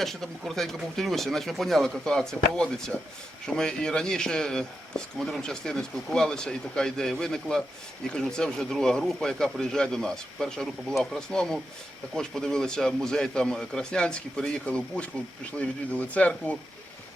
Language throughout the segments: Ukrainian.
Я ще там коротенько повторюся, значить ви поняли, як та акція проводиться, що ми і раніше е, з командиром частини спілкувалися, і така ідея виникла. І кажу, це вже друга група, яка приїжджає до нас. Перша група була в Красному, також подивилися музей там Краснянський, переїхали в Бузьку, пішли, відвідали церкву.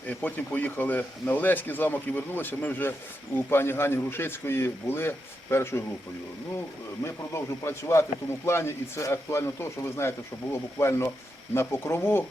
Е, Потім поїхали на Олеський замок і вернулися. Ми вже у пані Гані Грушицької були першою групою. Ну, ми продовжуємо працювати в тому плані, і це актуально то, що ви знаєте, що було буквально на покрову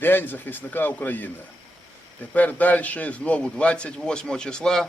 День захисника України. Тепер далі знову 28 числа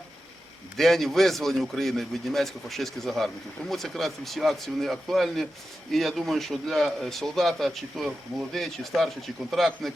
День визволення України від німецько-фашистських загарбників. Тому це якраз всі акції вони актуальні. І я думаю, що для е, солдата, чи то молодий, чи старший, чи контрактник,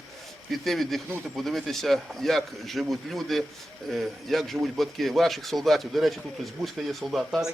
піти віддихнути, подивитися, як живуть люди, е, як живуть батьки ваших солдатів. До речі, тут ось Бузька є солдат, так?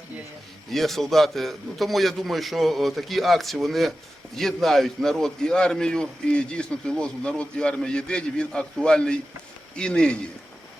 Є солдати. Ну, тому я думаю, що такі акції вони єднають народ і армію. І дійсно той лозунг народ і армія єдині, він актуальний і нині.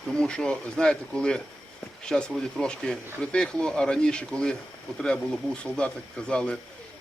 Тому що, знаєте, коли зараз вроді трошки притихло, а раніше, коли потреба було, був солдат, казали,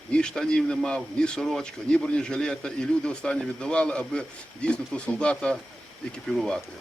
ні штанів не мав, ні сорочка, ні бронежилета, і люди останні віддавали, аби дійсно того солдата екіпірувати.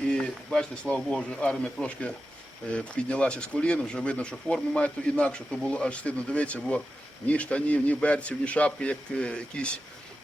І бачите, слава Богу, вже армія трошки е, піднялася з колін, вже видно, що форму має ту інакше, то було аж стидно дивитися, бо ні штанів, ні берців, ні шапки, як е, якісь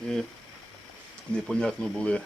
е, непонятно були.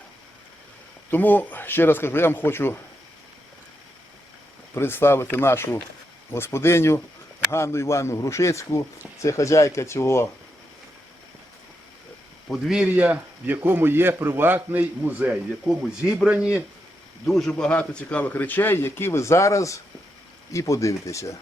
Тому ще раз кажу, я вам хочу представити нашу господиню Ганну Іванну Грушицьку. Це хазяйка цього подвір'я, в якому є приватний музей, в якому зібрані дуже багато цікавих речей, які ви зараз і подивитеся.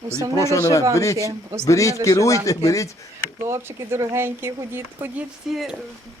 Прошу, вишиванки. беріть, Основне беріть, керуйте, беріть. Хлопчики дорогенькі, ходіть, ходіть всі.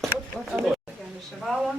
От, от, але я вишивала.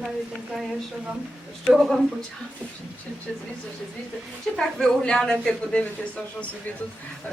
Навіть не знаю, що вам, чого вам почати. Чи, чи, звідси, чи звідси. Чи так ви оглянете, подивитеся, що собі тут. е,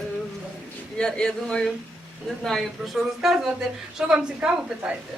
Я, я думаю, не знаю про що розказувати. Що вам цікаво, питайте.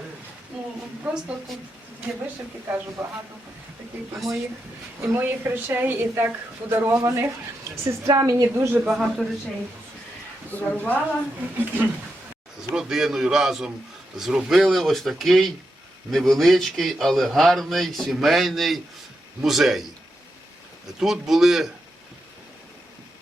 Ну, просто тут є вишивки, кажу, багато таких і моїх, і моїх речей, і так подарованих. Сестра мені дуже багато речей подарувала. з родиною разом зробили ось такий невеличкий, але гарний сімейний музей. Тут були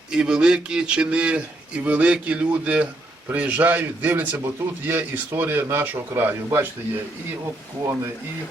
і великі чини, і великі люди приїжджають, дивляться, бо тут є історія нашого краю. Бачите, є і обкони, і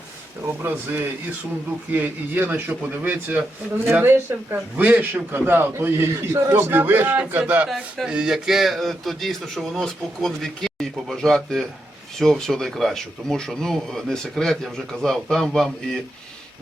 образи, і сундуки, і є на що подивитися. Як- вишивка. Вишивка, да, то є її хобі, вишивка, праця, да, так, так. яке е, то дійсно, що воно спокон віків і побажати всього, всього найкращого. Тому що ну не секрет, я вже казав там вам і.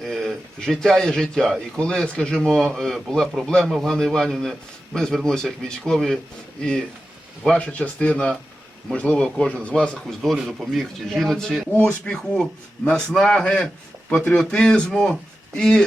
е, Життя є життя. І коли, скажімо, е, була проблема в Ганни Іванівни, ми звернулися як військові, і ваша частина, можливо, кожен з вас якусь долю допоміг цій жінці. Успіху, наснаги, патріотизму і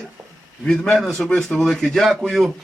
від мене особисто велике дякую.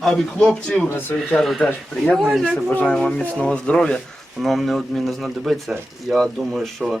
А від хлопців На свою чергу теж приєднуємося, бажаємо міцного здоров'я, воно вам неодмінно знадобиться. Я думаю, що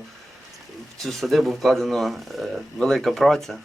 в цю садибу вкладено е, велика праця.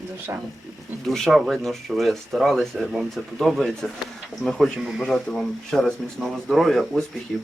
Душа. Душа, видно, що ви старалися, вам це подобається. Ми хочемо побажати вам ще раз міцного здоров'я, успіхів,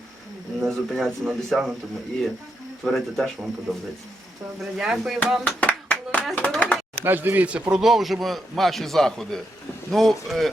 не зупинятися на досягнутому і творити те, що вам подобається. Добре, дякую вам. Головне здоров'я. Значить, дивіться, продовжимо наші заходи. Ну, е,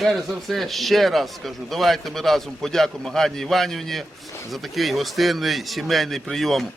перш за все, ще раз скажу, давайте ми разом подякуємо Ганні Іванівні за такий гостинний сімейний прийом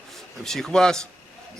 всіх вас.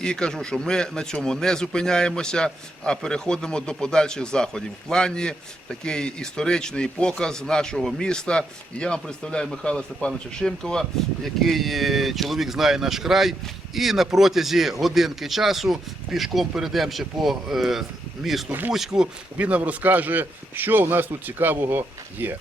І кажу, що ми на цьому не зупиняємося, а переходимо до подальших заходів. В плані такий історичний показ нашого міста. Я вам представляю Михайла Степановича Шимкова, який е, чоловік знає наш край. І на протязі годинки часу пішком перейдемо ще по е, місту Бузьку. Він нам розкаже, що у нас тут цікавого є.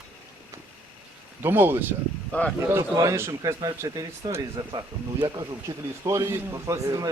Домовилися? Так, я докладнішим хай знає вчитель історії за фахом. Ну я кажу, вчитель історії.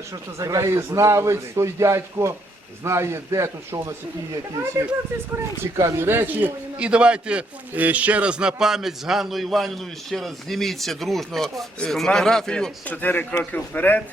Що це за краєзнавець, той дядько, знає, де тут, що у нас які є які всі цікаві речі. І давайте е, ще раз на пам'ять з Ганною Іванівною, ще раз зніміться дружно е, фотографію. Чотири кроки вперед.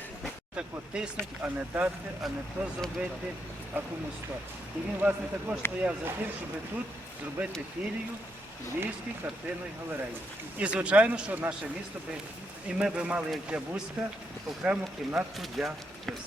Так от тиснуть, а не дати, а не то зробити, а комусь то. І він власне також стояв за тим, щоб тут зробити філію Львівській картинної галереї. І звичайно, що наше місто би, і ми би мали як для Бузька окрему кімнату для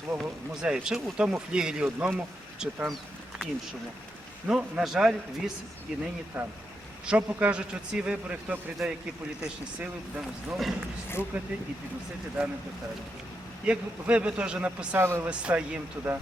свого музею, чи у тому флігелі одному, чи там іншому. Ну, на жаль, віз і нині там. Що покажуть оці вибори, хто прийде, які політичні сили, будемо знову стукати і підносити дане питання. Як ви би теж написали листа їм туди,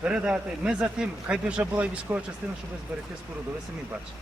передати. Ми за тим, хай би вже була військова частина, щоб зберегти споруду. Ви самі бачите.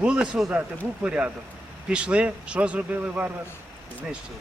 Були солдати, був порядок. Пішли, що зробили варвари? Знищили.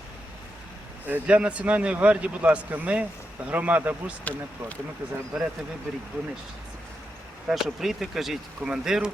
Е, Для Національної гвардії, будь ласка, ми, громада Бузька, не проти. Ми казали, берете, виберіть, бо нищиться. Так що прийти, кажіть командиру.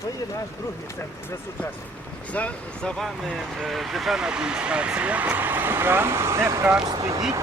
То є наш другий центр за сучасний. За, за вами е, державна адміністрація, храм, де храм стоїть.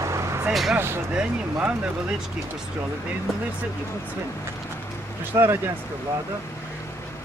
Цей град Родені мав невеличкий костьол, де він молився, і цвинтар. Прийшла радянська влада,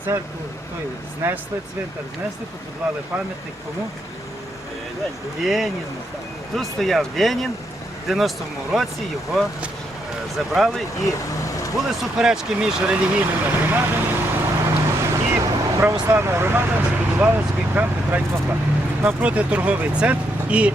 церкву той, знесли, цвинтар знесли, побудували пам'ятник кому? Леніну. Тут стояв Ленін, в 90-му році його е, забрали і були суперечки між релігійними громадами і православна громада збудувала свій храм Петра і Павла. Навпроти торговий центр. І е,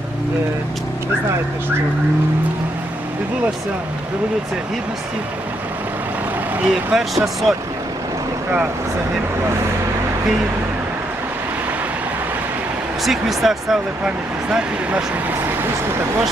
ви знаєте, що відбулася революція гідності і перша сотня, яка загинула в Києві. У всіх містах ставили пам'ятні знаки, і в нашому місті Бузьку також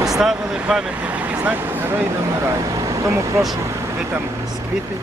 поставили пам'ятні такі знаки Герої не вмирають. Тому прошу, ви там з квіти.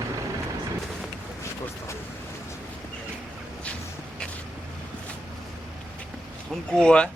Бункуе.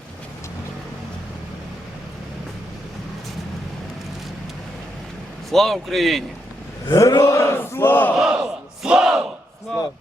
Слава Україні! Героям слава! Слава! Слава!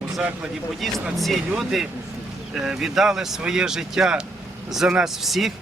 У закладі, бо дійсно ці люди е, віддали своє життя за нас всіх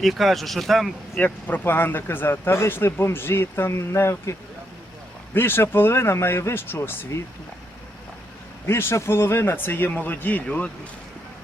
і кажуть, що там, як пропаганда казала, та вийшли бомжі, там невки. Більша половина має вищу освіту. Більша половина це є молоді люди,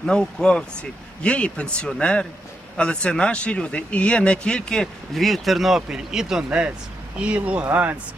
науковці, є і пенсіонери, але це наші люди. І є не тільки Львів, Тернопіль, і Донецьк, і Луганськ,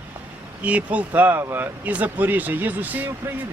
і Полтава, і Запоріжжя. Є з усієї України.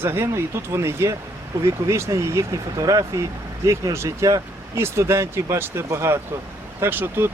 Загинули, і тут вони є, увіковічнені їхні фотографії їхнього життя. І студентів, бачите, багато. Так що тут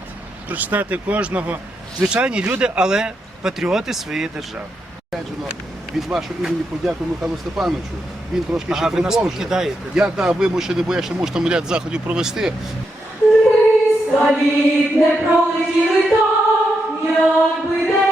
прочитати кожного. Звичайні люди, але патріоти своєї держави. Від вашого імені подяку Михайлу Степановичу. Він трошки Ага, ще ви нас продовжує. покидаєте. Я да, вимушений, бо я ще можу там ряд заходів провести. Триста літ не пролетіли так, якби день один,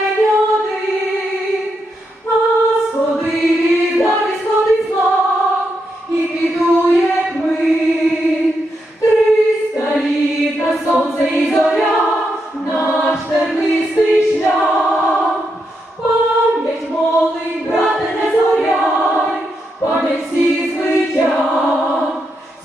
всіх звиття.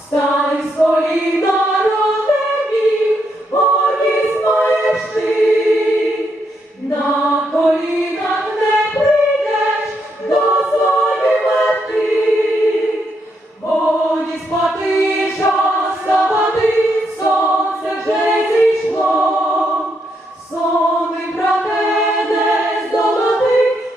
Стань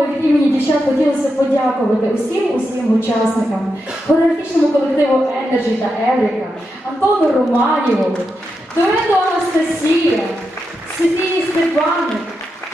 Ну, від імені дівчат хотілося подякувати усім усім учасникам, хореографічному колективу Energy та Евріка, Антону Романіву, дуету Анастасія, Софії Степаник,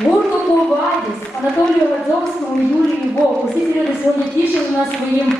гурту Ковадіс, Анатолію Гадзовському, Юлії Вовк. Усі ці люди сьогодні тішили нас своїм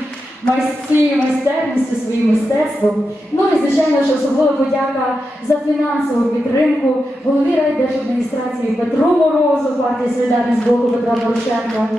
своєю майстерністю, своїм мистецтвом. Ну і звичайно ж особлива подяка за фінансову підтримку голові райдержадміністрації Петру Морозу, партії Солідарність блоку Петра Порошенка,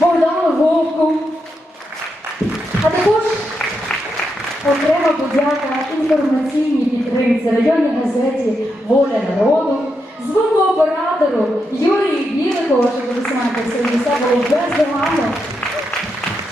Богдану Вовку, а також окрема подяка інформаційній підтримці районній газеті Воля народу, звукооператору Юрію Біликову, що саме сьогодні все було бездоганно.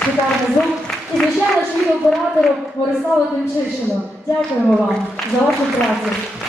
Шикарний звук. І, звичайно, ж оператору Мирославу Тимчишину. Дякуємо вам за вашу працю.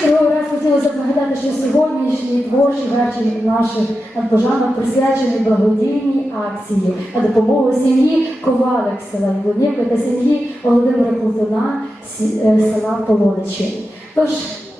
Черговий раз хотілося б нагадати, що сьогоднішній творчий вечір наших надбожанок присвячений благодійній акції на допомогу сім'ї Ковалик села Яблонівка та сім'ї Володимира Плутуна е, села Полоничі. Тож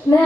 не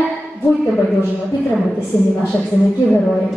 будьте байдужими, підтримуйте сім'ї наших земляків героїв.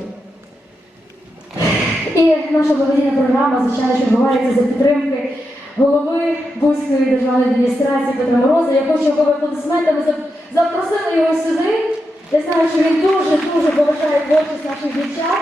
І наша благодійна програма, звичайно, що відбувається за підтримки голови Бузької державної адміністрації Петра Мороза. Я хочу, аплодисментами зап- запросили його сюди. Я знаю, що він дуже-дуже поважає творчість наших дівчат.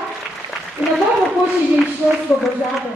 І напевно хоче їм щось побажати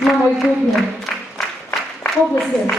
на майбутнє. Області.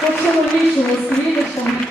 По-чоловічому, світочем.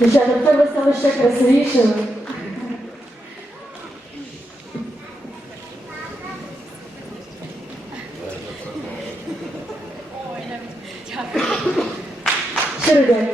Дівчата, в тебе стали ще красивішими. Щиро дякую.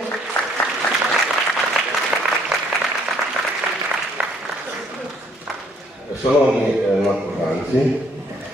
Шановні набожанці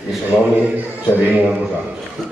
і шановні чарівні набожанці.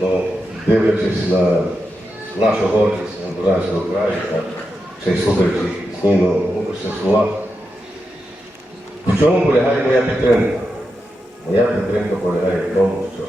Ну, дивлячись на нашу гордість набожанського краю, й слухаючи Ніну Лукашеву слова, в чому полягає моя підтримка? Моя підтримка полягає в тому, що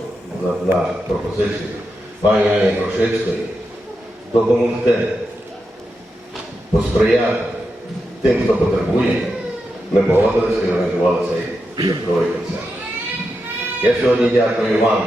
на, на пропозицію пані Ані Грошицької допомогти посприяти тим, хто потребує, ми погодилися і організували цей святковий концерт. Я сьогодні дякую вам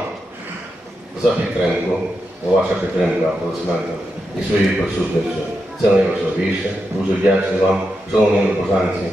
за підтримку, ваша підтримка аплодисментом і своєю присутністю. Це найважливіше. Дуже вдячний вам, шановні набожанці.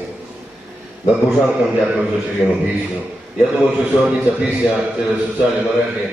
Надбожанкам дякую за чарівну пісню. Я думаю, що сьогодні ця пісня через соціальні мережі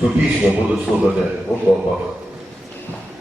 цю пісню будуть слухати в окопах.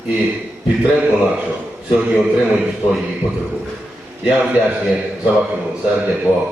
І підтримку нашу сьогодні отримують, хто її потребує. Я вам вдячний за ваше милосердя, бо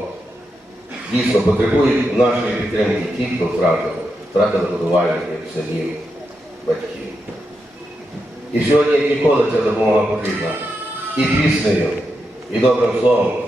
дійсно потребують нашої підтримки ті, хто втратили, втратили годувальників, синів, батьків. І сьогодні ніколи ця допомога потрібна і піснею, і добрим словом.